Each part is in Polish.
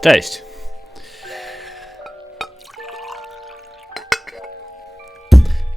Cześć!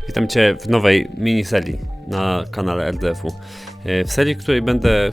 Witam Cię w nowej miniserii na kanale RDF-u. E, W serii, w której będę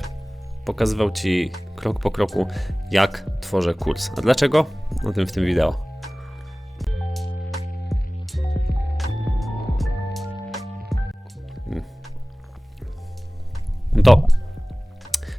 pokazywał Ci krok po kroku, jak tworzę kurs. A dlaczego? O tym w tym wideo.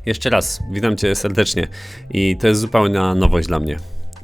Jeszcze raz, witam Cię serdecznie i to jest zupełna nowość dla mnie.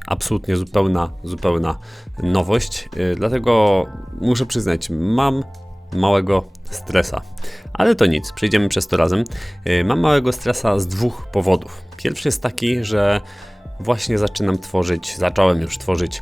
Absolutnie zupełna, zupełna nowość. Yy, Dlatego muszę przyznać, mam małego stresa. Ale to nic, przejdziemy przez to razem. Yy, Mam małego stresa z dwóch powodów. Pierwszy jest taki, że właśnie zaczynam tworzyć, zacząłem już tworzyć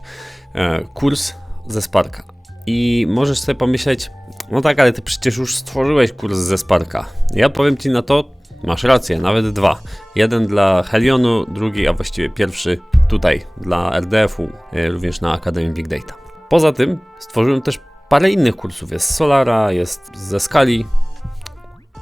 e, kurs ze Sparka. I możesz sobie pomyśleć, no tak, ale ty przecież już stworzyłeś kurs ze Sparka. Ja powiem ci na to, masz rację, nawet dwa. Jeden dla Helionu, drugi, a właściwie pierwszy tutaj dla RDF-u, e, również na Akademii Big Data. Poza tym stworzyłem też parę innych kursów. Jest Solara, jest ze Skali.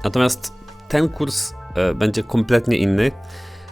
Natomiast ten kurs e, będzie kompletnie inny.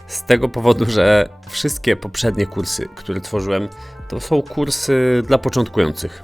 Z tego powodu, że wszystkie poprzednie kursy, które tworzyłem, to są kursy dla początkujących.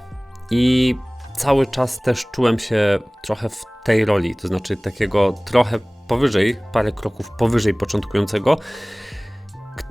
I cały czas też czułem się trochę w tej roli, to znaczy takiego trochę powyżej, parę kroków powyżej początkującego,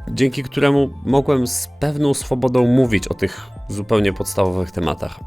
dzięki któremu mogłem z pewną swobodą mówić o tych zupełnie podstawowych tematach.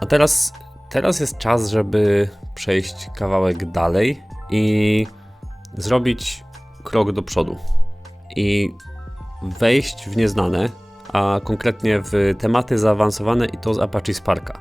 A teraz, teraz jest czas, żeby przejść kawałek dalej i zrobić krok do przodu i wejść w nieznane, a konkretnie w tematy zaawansowane i to z Apache Sparka.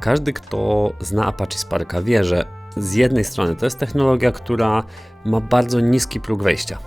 Każdy, kto zna Apache Sparka, wie, że z jednej strony to jest technologia, która ma bardzo niski próg wejścia,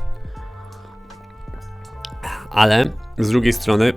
ale z drugiej strony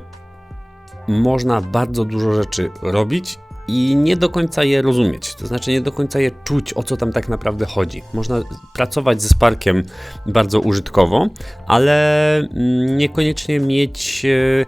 można bardzo dużo rzeczy robić i nie do końca je rozumieć, to znaczy nie do końca je czuć, o co tam tak naprawdę chodzi. Można pracować ze Sparkiem bardzo użytkowo, ale mm, niekoniecznie mieć e,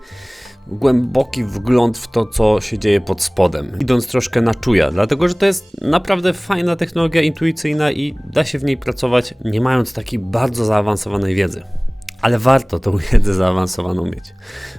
głęboki wgląd w to, co się dzieje pod spodem, idąc troszkę na czuja, dlatego że to jest naprawdę fajna technologia intuicyjna i da się w niej pracować, nie mając takiej bardzo zaawansowanej wiedzy. Ale warto tą wiedzę zaawansowaną mieć.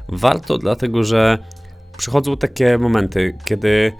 Warto, dlatego że przychodzą takie momenty, kiedy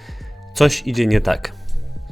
coś idzie nie tak.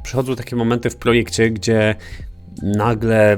Przychodzą takie momenty w projekcie, gdzie nagle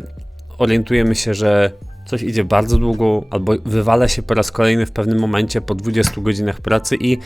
orientujemy się, że coś idzie bardzo długo, albo wywala się po raz kolejny w pewnym momencie po 20 godzinach pracy, i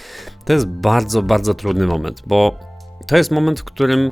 to jest bardzo, bardzo trudny moment, bo to jest moment, w którym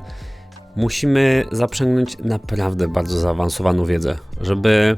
musimy zaprzęgnąć naprawdę bardzo zaawansowaną wiedzę, żeby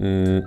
mm,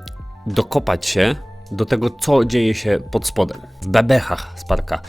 dokopać się do tego, co dzieje się pod spodem, w bebechach Sparka.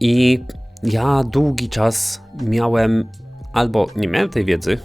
I ja długi czas miałem albo nie miałem tej wiedzy,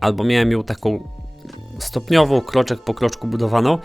albo miałem ją taką stopniowo, kroczek po kroczku budowaną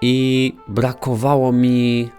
i brakowało mi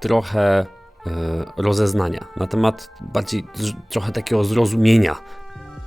trochę e, rozeznania na temat bardziej trochę takiego zrozumienia,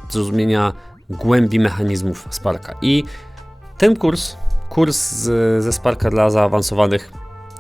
zrozumienia głębi mechanizmów Sparka. I ten kurs, kurs ze Sparka dla zaawansowanych,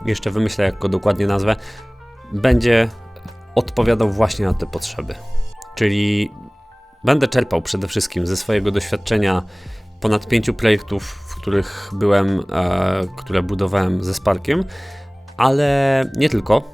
jeszcze wymyślę jak go dokładnie nazwę, będzie odpowiadał właśnie na te potrzeby. Czyli będę czerpał przede wszystkim ze swojego doświadczenia ponad pięciu projektów, w których byłem, e, które budowałem ze Sparkiem, ale nie tylko.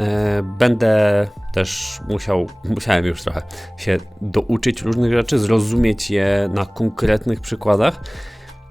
E, będę też musiał, musiałem już trochę się douczyć różnych rzeczy, zrozumieć je na konkretnych przykładach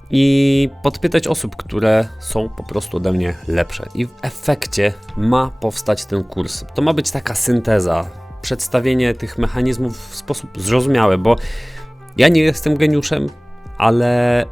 i podpytać osób, które są po prostu ode mnie lepsze. I w efekcie ma powstać ten kurs. To ma być taka synteza, przedstawienie tych mechanizmów w sposób zrozumiały, bo ja nie jestem geniuszem, ale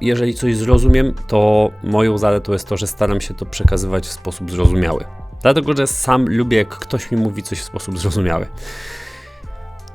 jeżeli coś zrozumiem, to moją zaletą jest to, że staram się to przekazywać w sposób zrozumiały. Dlatego, że sam lubię, jak ktoś mi mówi coś w sposób zrozumiały.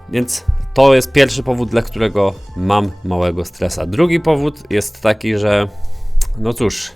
Więc to jest pierwszy powód, dla którego mam małego stresa. Drugi powód jest taki, że no cóż,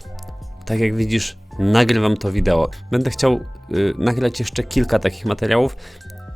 tak jak widzisz, nagrywam to wideo. Będę chciał y, nagrać jeszcze kilka takich materiałów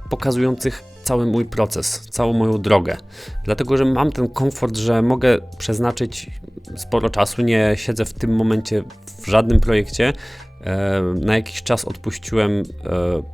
pokazujących cały mój proces, całą moją drogę. Dlatego, że mam ten komfort, że mogę przeznaczyć sporo czasu, nie siedzę w tym momencie w żadnym projekcie. E, Na jakiś czas odpuściłem e,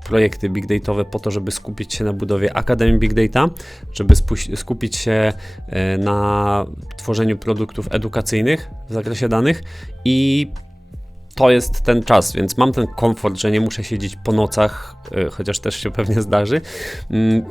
projekty big dataowe po to, żeby skupić się na budowie Akademii Big Data, żeby skupić się e, na tworzeniu produktów edukacyjnych w zakresie danych i to jest ten czas, więc mam ten komfort, że nie muszę siedzieć po nocach, y, chociaż też się pewnie zdarzy. Mm,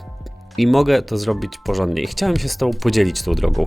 I mogę to zrobić porządnie. I chciałem się z Tobą podzielić tą drogą.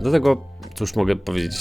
Dlatego, cóż mogę powiedzieć,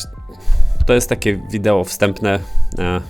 to jest takie wideo wstępne. e,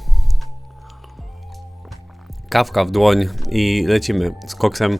Kawka w dłoń i lecimy z koksem.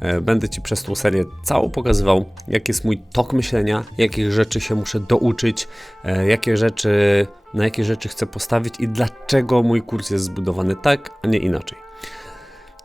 E, Będę Ci przez tą serię całą pokazywał, jaki jest mój tok myślenia, jakich rzeczy się muszę douczyć, e, jakie rzeczy, na jakie rzeczy chcę postawić i dlaczego mój kurs jest zbudowany tak, a nie inaczej.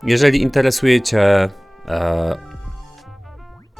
Jeżeli interesuje Cię e,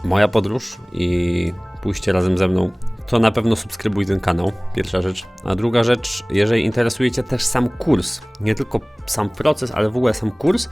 moja podróż i pójście razem ze mną, to na pewno subskrybuj ten kanał, pierwsza rzecz. A druga rzecz, jeżeli interesuje Cię też sam kurs, nie tylko sam proces, ale w ogóle sam kurs,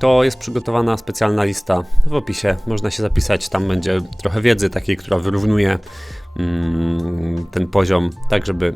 to jest przygotowana specjalna lista w opisie. Można się zapisać, tam będzie trochę wiedzy takiej, która wyrównuje mm, ten poziom, tak żeby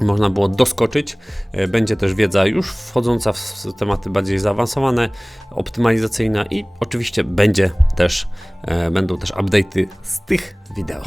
można było doskoczyć. E, Będzie też wiedza już wchodząca w tematy bardziej zaawansowane, optymalizacyjna i oczywiście będzie też, e, będą też update'y z tych wideo.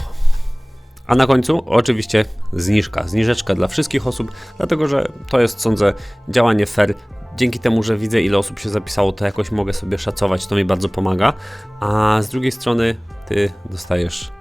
A na końcu oczywiście zniżka, zniżeczka dla wszystkich osób, dlatego że to jest sądzę działanie fair. Dzięki temu, że widzę ile osób się zapisało, to jakoś mogę sobie szacować, to mi bardzo pomaga. A z drugiej strony ty dostajesz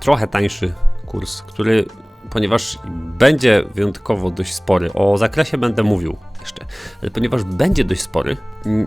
trochę tańszy kurs, który ponieważ będzie wyjątkowo dość spory, o zakresie będę mówił jeszcze, ale ponieważ będzie dość spory,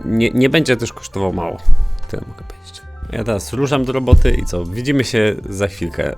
nie, nie będzie też kosztował mało. Tyle mogę powiedzieć. Ja teraz ruszam do roboty i co? Widzimy się za chwilkę.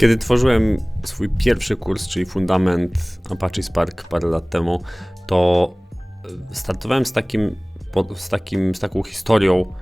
Kiedy tworzyłem swój pierwszy kurs, czyli Fundament Apache Spark parę lat temu, to e, startowałem z takim, z takim, z taką historią,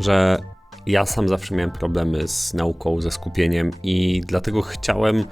że ja sam zawsze miałem problemy z nauką, ze skupieniem i dlatego chciałem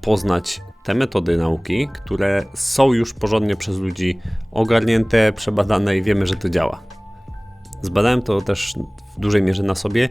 poznać te metody nauki, które są już porządnie przez ludzi ogarnięte, przebadane i wiemy, że to działa. Zbadałem to też w dużej mierze na sobie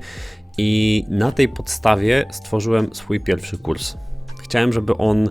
i na tej podstawie stworzyłem swój pierwszy kurs. Chciałem, żeby on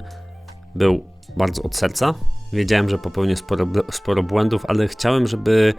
był bardzo od serca. Wiedziałem, że popełnię sporo, sporo błędów, ale chciałem, żeby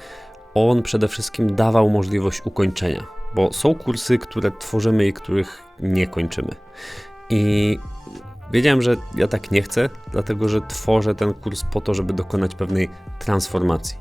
on przede wszystkim dawał możliwość ukończenia, bo są kursy, które tworzymy i których nie kończymy. I wiedziałem, że ja tak nie chcę, dlatego że tworzę ten kurs po to, żeby dokonać pewnej transformacji.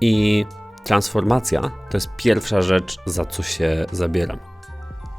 I transformacja to jest pierwsza rzecz, za co się zabieram.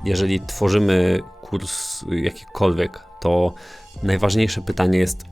Jeżeli tworzymy kurs jakikolwiek, to najważniejsze pytanie jest,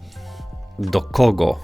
do kogo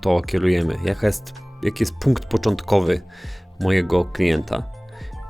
to kierujemy? Jaka jest, jaki jest punkt początkowy mojego klienta?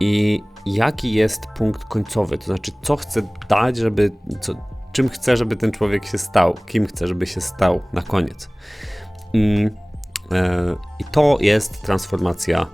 I jaki jest punkt końcowy? To znaczy, co chcę dać, żeby. Co, czym chcę, żeby ten człowiek się stał? Kim chcę, żeby się stał na koniec? I, e, i to jest transformacja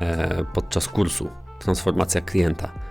e, podczas kursu, transformacja klienta.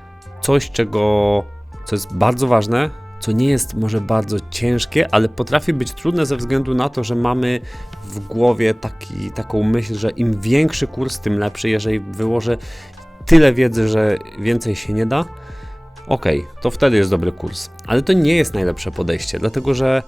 Coś, czego, co jest bardzo ważne, co nie jest może bardzo ciężkie, ale potrafi być trudne ze względu na to, że mamy w głowie taki, taką myśl, że im większy kurs, tym lepszy. Jeżeli wyłożę tyle wiedzy, że więcej się nie da, okej, to wtedy jest dobry kurs. Ale to nie jest najlepsze podejście, dlatego że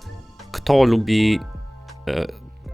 kto lubi e,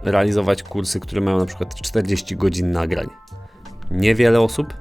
realizować kursy, które mają na przykład 40 godzin nagrań? Niewiele osób.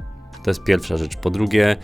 To jest pierwsza rzecz. Po drugie,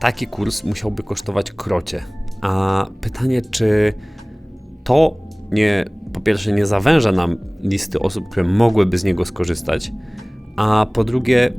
taki kurs musiałby kosztować krocie. A pytanie, czy to nie, po pierwsze, nie zawęża nam listy osób, które mogłyby z niego skorzystać, a po drugie,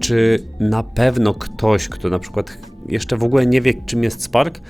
czy na pewno ktoś, kto na przykład jeszcze w ogóle nie wie, czym jest Spark,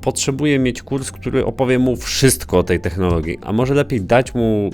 potrzebuje mieć kurs, który opowie mu wszystko o tej technologii, a może lepiej dać mu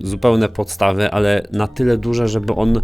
zupełne podstawy, ale na tyle duże, żeby on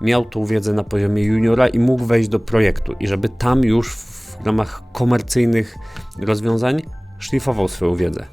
miał tą wiedzę na poziomie juniora i mógł wejść do projektu i żeby tam już w ramach komercyjnych rozwiązań szlifował swoją wiedzę.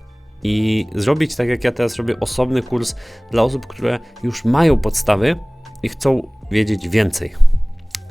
I zrobić tak jak ja teraz robię osobny kurs dla osób, które już mają podstawy i chcą wiedzieć więcej.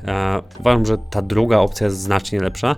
E, uważam, że ta druga opcja jest znacznie lepsza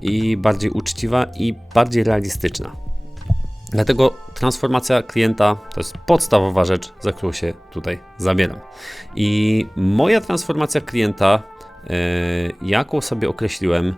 i bardziej uczciwa i bardziej realistyczna. Dlatego transformacja klienta to jest podstawowa rzecz, za którą się tutaj zabieram. I moja transformacja klienta, yy, jaką sobie określiłem,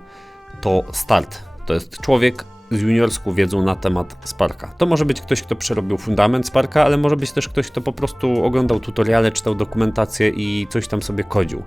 to start. To jest człowiek z juniorską wiedzą na temat Sparka. To może być ktoś, kto przerobił fundament Sparka, ale może być też ktoś, kto po prostu oglądał tutoriale, czytał dokumentację i coś tam sobie kodził.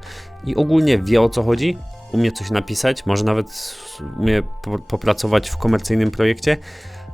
I ogólnie wie o co chodzi, umie coś napisać, może nawet umie popracować w komercyjnym projekcie,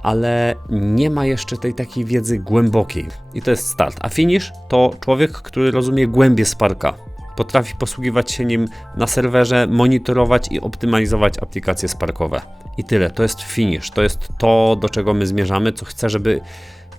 ale nie ma jeszcze tej takiej wiedzy głębokiej. I to jest start. A finish to człowiek, który rozumie głębie Sparka. Potrafi posługiwać się nim na serwerze, monitorować i optymalizować aplikacje Sparkowe. I tyle. To jest finish. To jest to, do czego my zmierzamy, co chcę, żeby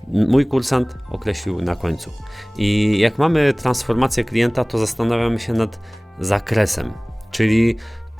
mój kursant określił na końcu. I jak mamy transformację klienta, to zastanawiamy się nad zakresem, czyli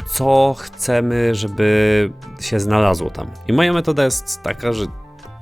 co chcemy, żeby się znalazło tam. I moja metoda jest taka, że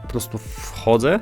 po prostu wchodzę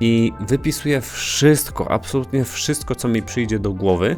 i wypisuję wszystko, absolutnie wszystko, co mi przyjdzie do głowy.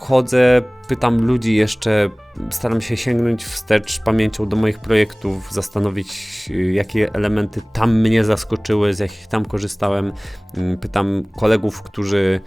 Chodzę, pytam ludzi jeszcze, staram się sięgnąć wstecz pamięcią do moich projektów, zastanowić, jakie elementy tam mnie zaskoczyły, z jakich tam korzystałem. Mm, pytam kolegów, którzy,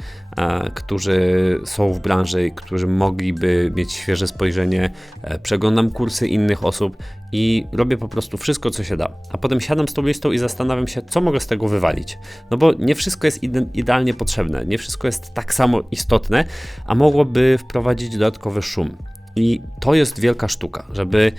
którzy są w branży i którzy mogliby mieć świeże spojrzenie. E, przeglądam kursy innych osób i robię po prostu wszystko, co się da. A potem siadam z tą listą i zastanawiam się, co mogę z tego wywalić. No bo nie wszystko jest idealnie potrzebne, nie wszystko jest tak samo istotne, a mogłoby wprowadzić dodatkowy szum. I to jest wielka sztuka, żeby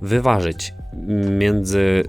wyważyć między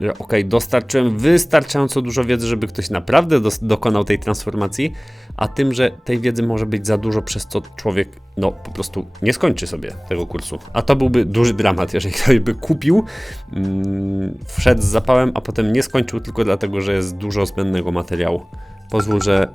że ok, dostarczyłem wystarczająco dużo wiedzy, żeby ktoś naprawdę do, dokonał tej transformacji, a tym, że tej wiedzy może być za dużo, przez co człowiek no po prostu nie skończy sobie tego kursu. A to byłby duży dramat, jeżeli ktoś by kupił, mm, wszedł z zapałem, a potem nie skończył tylko dlatego, że jest dużo zbędnego materiału. Pozwól, że...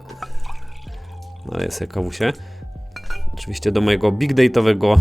No jest jak kawusie. Oczywiście do mojego big date'owego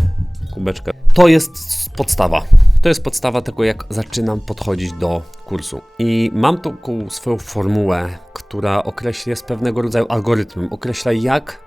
kubeczka. To jest podstawa. To jest podstawa tego, jak zaczynam podchodzić do kursu. I mam taką swoją formułę, która określa, jest pewnego rodzaju algorytmem, określa jak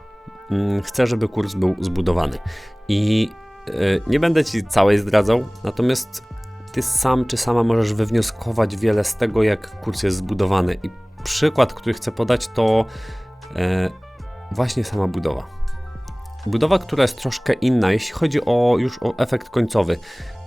mm, chcę, żeby kurs był zbudowany. I yy, nie będę Ci całej zdradzał, natomiast Ty sam czy sama możesz wywnioskować wiele z tego, jak kurs jest zbudowany. I przykład, który chcę podać, to yy, właśnie sama budowa. Budowa, która jest troszkę inna, jeśli chodzi o już o efekt końcowy.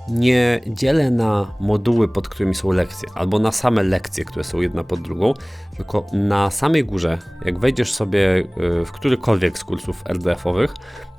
Nie dzielę na moduły, pod którymi są lekcje, albo na same lekcje, które są jedna pod drugą, tylko na samej górze, jak wejdziesz sobie y, w którykolwiek z kursów RDF-owych,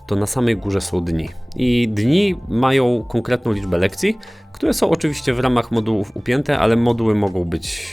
to na samej górze są dni. I dni mają konkretną liczbę lekcji, które są oczywiście w ramach modułów upięte, ale moduły mogą być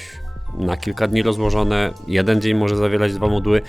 na kilka dni rozłożone. Jeden dzień może zawierać dwa moduły,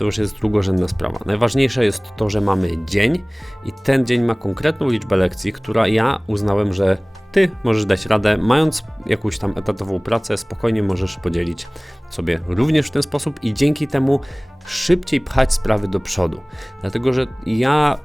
to już jest drugorzędna sprawa. Najważniejsze jest to, że mamy dzień i ten dzień ma konkretną liczbę lekcji, która ja uznałem, że ty możesz dać radę, mając jakąś tam etatową pracę, spokojnie możesz podzielić sobie również w ten sposób i dzięki temu szybciej pchać sprawy do przodu. Dlatego, że ja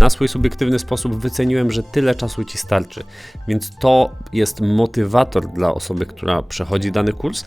na swój subiektywny sposób wyceniłem, że tyle czasu ci starczy. Więc to jest motywator dla osoby, która przechodzi dany kurs.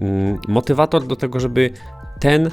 Mm, motywator do tego, żeby ten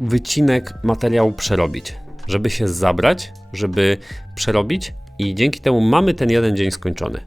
wycinek materiału przerobić, żeby się zabrać, żeby przerobić i dzięki temu mamy ten jeden dzień skończony.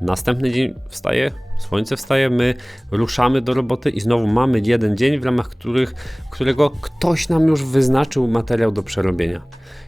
Następny dzień wstaje, słońce wstaje, my ruszamy do roboty i znowu mamy jeden dzień, w ramach których, którego ktoś nam już wyznaczył materiał do przerobienia.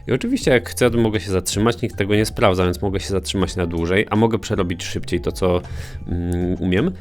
I oczywiście jak chcę, to mogę się zatrzymać, nikt tego nie sprawdza, więc mogę się zatrzymać na dłużej, a mogę przerobić szybciej to, co mm, umiem,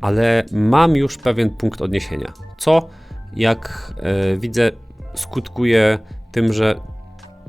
ale mam już pewien punkt odniesienia. Co jak e, widzę, skutkuje tym, że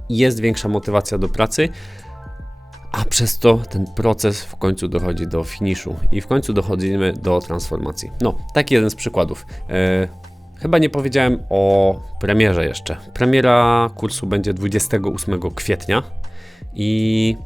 jest większa motywacja do pracy, a przez to ten proces w końcu dochodzi do finiszu i w końcu dochodzimy do transformacji. No, taki jeden z przykładów. E, chyba nie powiedziałem o premierze jeszcze. Premiera kursu będzie 28 kwietnia i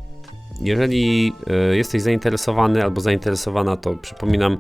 jeżeli e, jesteś zainteresowany albo zainteresowana, to przypominam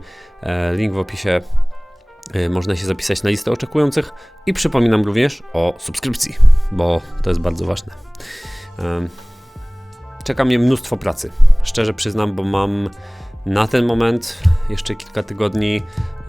link w opisie można się zapisać na listę oczekujących i przypominam również o subskrypcji, bo to jest bardzo ważne. Czeka mnie mnóstwo pracy, szczerze przyznam, bo mam na ten moment jeszcze kilka tygodni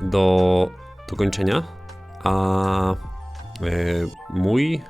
do dokończenia, a y, mój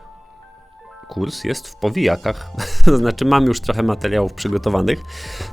kurs jest w powijakach. to znaczy, mam już trochę materiałów przygotowanych,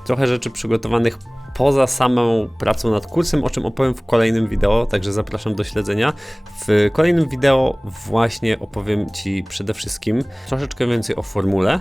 trochę rzeczy przygotowanych poza samą pracą nad kursem, o czym opowiem w kolejnym wideo, także zapraszam do śledzenia. W kolejnym wideo właśnie opowiem Ci przede wszystkim troszeczkę więcej o formule,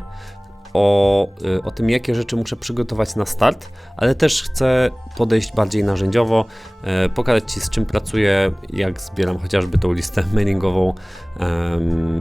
o, y, o tym, jakie rzeczy muszę przygotować na start, ale też chcę podejść bardziej narzędziowo, e, pokazać Ci z czym pracuję, jak zbieram chociażby tą listę mailingową,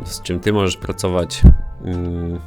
z czym Ty możesz pracować mm,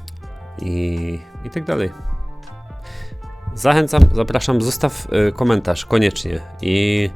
i, i tak dalej. Zachęcam, zapraszam, zostaw y, komentarz koniecznie i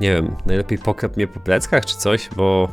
nie wiem, najlepiej pokrep mnie po pleckach czy coś, bo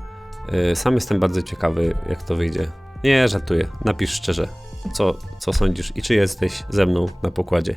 y, sam jestem bardzo ciekawy, jak to wyjdzie. Nie, żartuję. Napisz szczerze, co, co sądzisz i czy jesteś ze mną na pokładzie.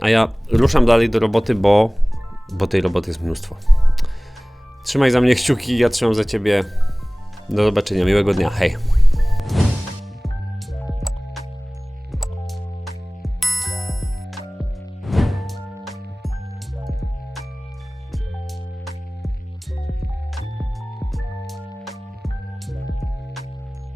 A ja ruszam dalej do roboty, bo, bo tej roboty jest mnóstwo. Trzymaj za mnie kciuki, ja trzymam za ciebie. Do zobaczenia, miłego dnia, hej.